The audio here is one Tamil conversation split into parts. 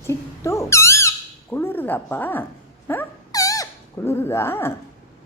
சித்து குளிருதாப்பா? ஆ? குளிருதா?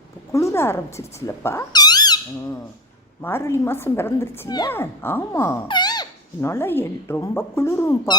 இப்போ குளிர ஆரம்பிச்சிருச்சுல்லப்பா ம் மார்கழி மாதம் பிறந்துருச்சுல்ல? ஆமாம் நல்லா எல் ரொம்ப குளிரும்ப்பா.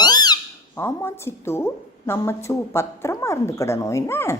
ஆமாம் சித்து. நம்ம சூ பத்திரமா இருந்துக்கிடணும். என்ன?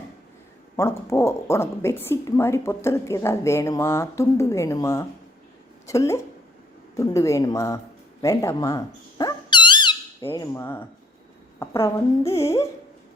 உனக்கு போ உனக்கு பெட்ஷீட் மாதிரி பொத்துறதுக்கு ஏதாவது வேணுமா? துண்டு வேணுமா? சொல்லு. துண்டு வேணுமா? வேண்டாமா? ஆ? வேணுமா? அப்புறம் வந்து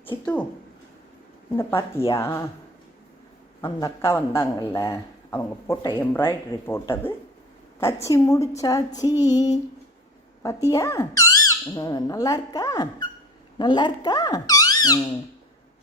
சித்து இந்த பாத்தியா? அந்த அக்கா வந்தாங்கல்ல அவங்க போட்ட எம்ப்ராய்டரி போட்டது. தச்சு முடிச்சாச்சி. பாத்தியா? நல்லா இருக்கா நல்லா இருக்கா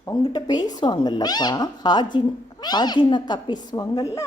உங்ககிட்ட பேசுவாங்கல்லப்பா. ஹாஜின் ஹாஜின் அக்கா பேசுவாங்கல்ல?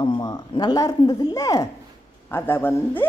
ஆமாம் நல்லா இருந்ததுல்ல? அதை வந்து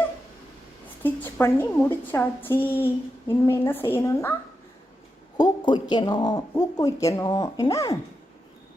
ஸ்டிச் பண்ணி முடிச்சாச்சு. இனிமேல் என்ன செய்யணும்னா ஹூக் வைக்கணும். ஊக்கு வைக்கணும். என்ன?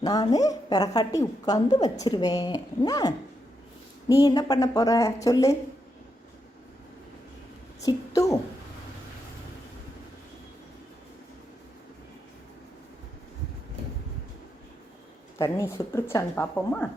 நான் பிறகாட்டி உட்காந்து வச்சிருவேன். என்ன? நீ என்ன பண்ண போகிற சொல்லு. சித்து. தண்ணி சுற்றுச்சான்னு பார்ப்போமா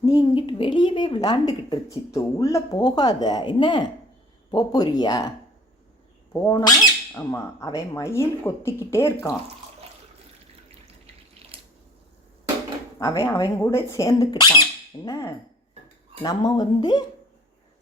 நீ இங்கிட்டு விளாண்டுக்கிட்டு இரு சித்து உள்ளே போகாத. என்ன? போறியா போனால் ஆமாம் அவன் மயில் கொத்திக்கிட்டே இருக்கான். அவன் அவன் கூட சேர்ந்துக்கிட்டான். என்ன? நம்ம வந்து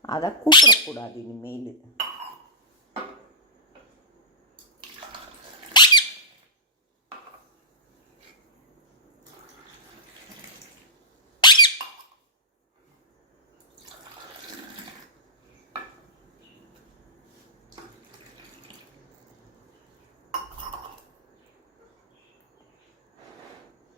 அதை கூப்பிடக்கூடாது இனிமேல்.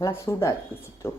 நல்லா சூடாக இருக்கு சித்து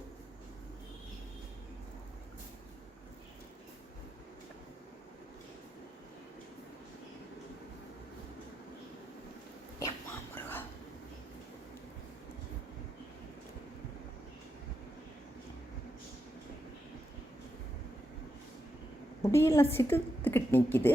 முடியெல்லாம் சிட்டுத்துக்கிட்டு நிற்கிது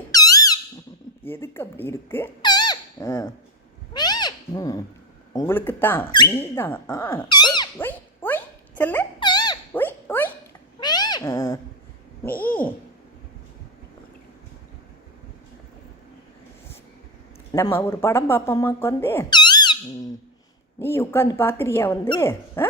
எதுக்கு அப்படி இருக்கு? ம். உங்களுக்கு தான் நீ தான் ஆ. ஒய் ஒய் சொல்லு ஒய் ஒய் ஆ, நீ நம்ம ஒரு படம் பார்ப்போமா உட்காந்து நீ உட்காந்து பார்க்குறியா வந்து? ஆ?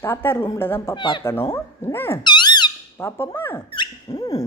தாத்தா ரூமில் தான்ப்பா பார்க்கணும். என்ன? பார்ப்போமா? ம்.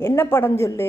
என்ன படம் சொல்லு?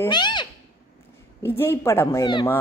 விஜய் படம் வேணுமா?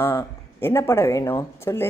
என்ன படம் வேணும்? சொல்லு.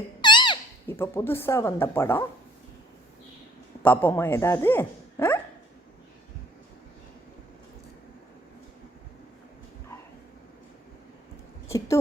இப்போ புதுசாக வந்த படம். பார்ப்போமா ஏதாவது? ஆ? சித்து.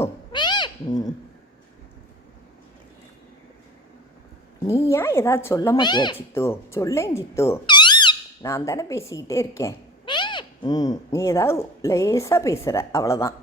நீ ஏன் ஏதாவது சொல்ல மாட்டியா சித்து? சொல்லேன் சித்து. நான் தானே பேசிக்கிட்டே இருக்கேன். ம் நீ ஏதாவது லேசாக பேசுகிற அவ்வளோதான்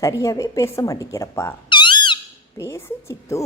சரியாகவே பேச மாட்டேங்கிறப்பா பேசு சித்து.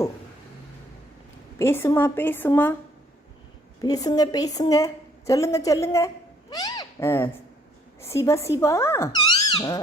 பேசுமா பேசுமா. பேசுங்க பேசுங்க. சொல்லுங்க சொல்லுங்க. ஆ, சிவ சிவா.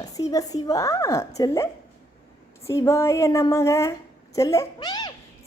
சிவ சிவா. சொல்லு. சிவாய நமக. சொல்லு.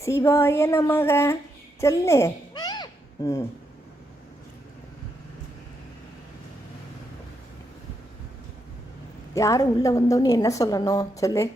சிவாய நமக. சொல்லு. ம். யார் உள்ளே வந்தோன்னே என்ன சொல்லணும்? சொல்லு.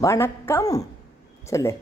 வணக்கம். சொல்லு.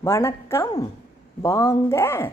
வணக்கம். வாங்க.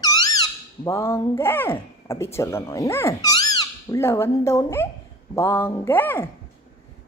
வாங்க அப்படி சொல்லணும். என்ன? உள்ளே வந்தோடனே வாங்க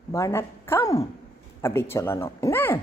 வணக்கம் அப்படி சொல்லணும். என்ன?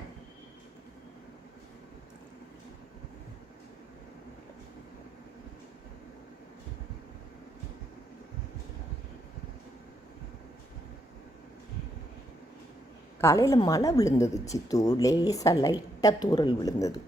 காலையில் மழை விழுந்தது சித்து. லேசாக லைட்டாக தூறல் விழுந்தது.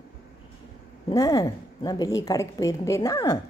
என்ன? நான் வெளியே கடைக்கு போயிருந்தேன்னா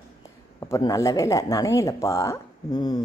அப்புறம் நல்ல வேலை நனையலப்பா. ம்.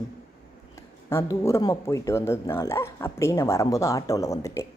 நான் தூரமாக போயிட்டு வந்ததுனால அப்படியே நான் வரும்போது ஆட்டோவில் வந்துட்டேன்.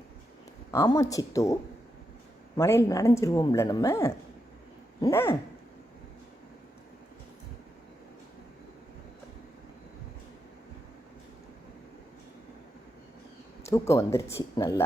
ஆமாம் சித்து. மழையில் நனைஞ்சிருவோம்ல நம்ம. என்ன? தூக்கம் வந்துருச்சு நல்லா.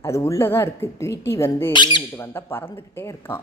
அது உள்ளே தான் இருக்குது ட்வீட்டி வந்து இங்கிட்டு வந்தால் பறந்துக்கிட்டே இருக்கான்.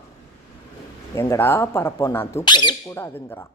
எங்கடா பறப்போம் நான் தூக்கவே கூடாதுங்கிறான்.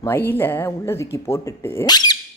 மயிலை உள்ள தூக்கி போட்டுட்டு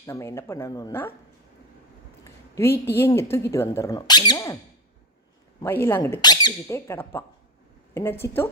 நம்ம என்ன பண்ணணும்னா வீட்டையே இங்கே தூக்கிட்டு வந்துடணும். என்ன? மயில் அங்கிட்டு கட்டிக்கிட்டே கிடப்பான். என்ன சித்தோ?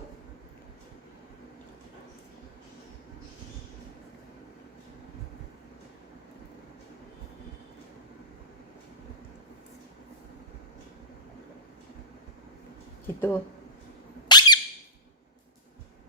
சித்து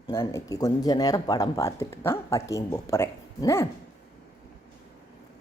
நான் இன்னைக்கு கொஞ்ச நேரம் படம் பார்த்துட்டு தான் வாக்கிங் போகிறேன் என்ன?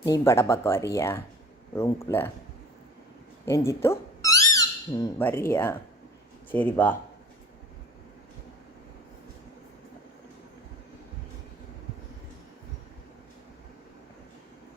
நீ படம் பார்க்க வரியா? ரூம்குள்ளே ஏன் ஜித்து? ம் வர்றியா? சரி வா.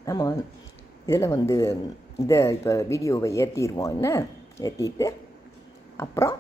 நம்ம இதில் வந்து இதை இப்போ வீடியோவை ஏற்றிடுவோம் என்ன? ஏற்றிட்டு அப்புறம்?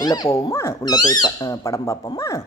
உள்ளே போவோமா? உள்ளே போய் ப படம் பார்ப்போமா?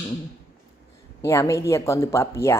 ம். நீ அமைதியாக உட்காந்து பார்ப்பியா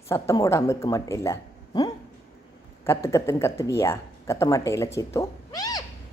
சத்தம் போடாமல் இருக்க மாட்டேல்ல. ம்? கற்று கத்துன்னு கத்துவியா? கத்த மாட்டேல சித்து?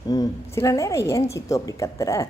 ம். சில நேரம் ஏன் சித்து அப்படி கத்துற?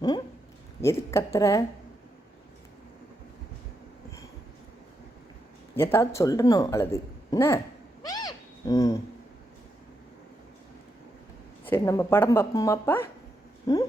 ம்? எதுக்கு கத்துற? ஏதாவது சொல்லணும் அல்லது என்ன? ம். சரி நம்ம படம் பார்ப்போமாப்பா? ம்?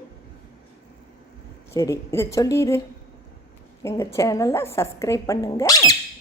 சரி இதை சொல்லிடு எங்கள் சேனலை சப்ஸ்கிரைப் பண்ணுங்க.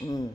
ம்.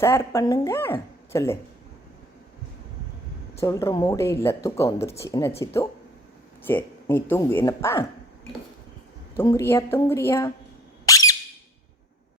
ஷேர் பண்ணுங்க. சொல்லு. சொல்கிற மூடே இல்லை. தூக்கம் வந்துருச்சு. என்ன சித்து? சரி நீ தூங்கு. என்னப்பா? தூங்குறியா? தூங்குறியா?